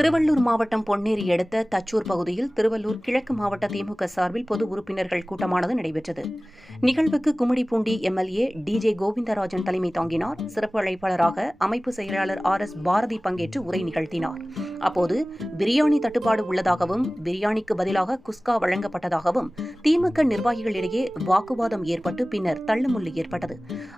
திருவள்ளூர் மாவட்டம் பொன்னேரி அடுத்த தச்சூர் பகுதியில் திருவள்ளூர் கிழக்கு மாவட்ட திமுக சார்பில் பொது உறுப்பினர்கள் கூட்டமானது நடைபெற்றது. நிகழ்வுக்கு கும்மிடிப்பூண்டி எம்எல்ஏ டிஜே கோவிந்தராஜன் தலைமை தாங்கினார். சிறப்பு அழைப்பாளராக அமைப்பு செயலாளர் ஆர் எஸ் பாரதி பங்கேற்று உரை நிகழ்த்தினார். அப்போது பிரியாணி தட்டுப்பாடு உள்ளதாகவும் பிரியாணிக்கு பதிலாக குஸ்கா வழங்கப்பட்டதாகவும் திமுக நிர்வாகிகளிடையே வாக்குவாதம் ஏற்பட்டு பின்னர் தள்ளுமுள்ளு ஏற்பட்டது.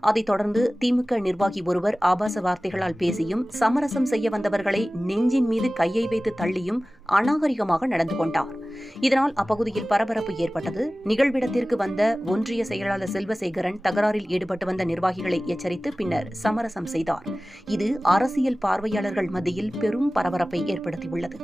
அதைத் தொடர்ந்து திமுக நிர்வாகி ஒருவர் ஆபாச வார்த்தைகளால் பேசியும் சமரசம் செய்ய வந்தவர்களை நெஞ்சின் மீது கையை வைத்து தள்ளியும் அநாகரிகமாக நடந்து கொண்டார். இதனால் அப்பகுதியில் பரபரப்பு ஏற்பட்டது. நிகழ்விடத்திற்கு வந்த ஒன்றிய செயலாளர் செல்வசேகரன் தகராறில் ஈடுபட்டு வந்த நிர்வாகிகளை எச்சரித்து பின்னர் சமரசம் செய்தார். இது அரசியல் பார்வையாளர்கள் மத்தியில் பெரும் பரபரப்பை ஏற்படுத்தியுள்ளது.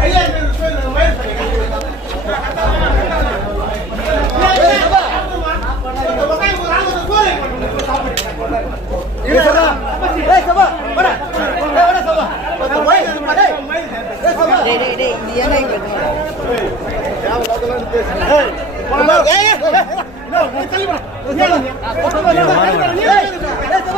هي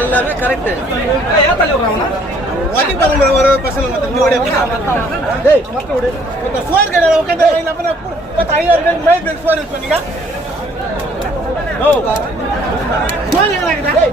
எல்லாமே கரெக்ட் வண்டி பக்கம் ஒரு பசங்க இந்த ஓடியா டேய் மத்த ஓடி இந்த சோர் கடையில பத்து ஐயாயிரம் பேர் மேல் பேர் ஓ டேய்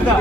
பேர்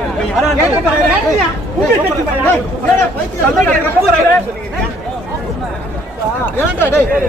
டேய் எத்தனை இருக்கு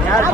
டேய்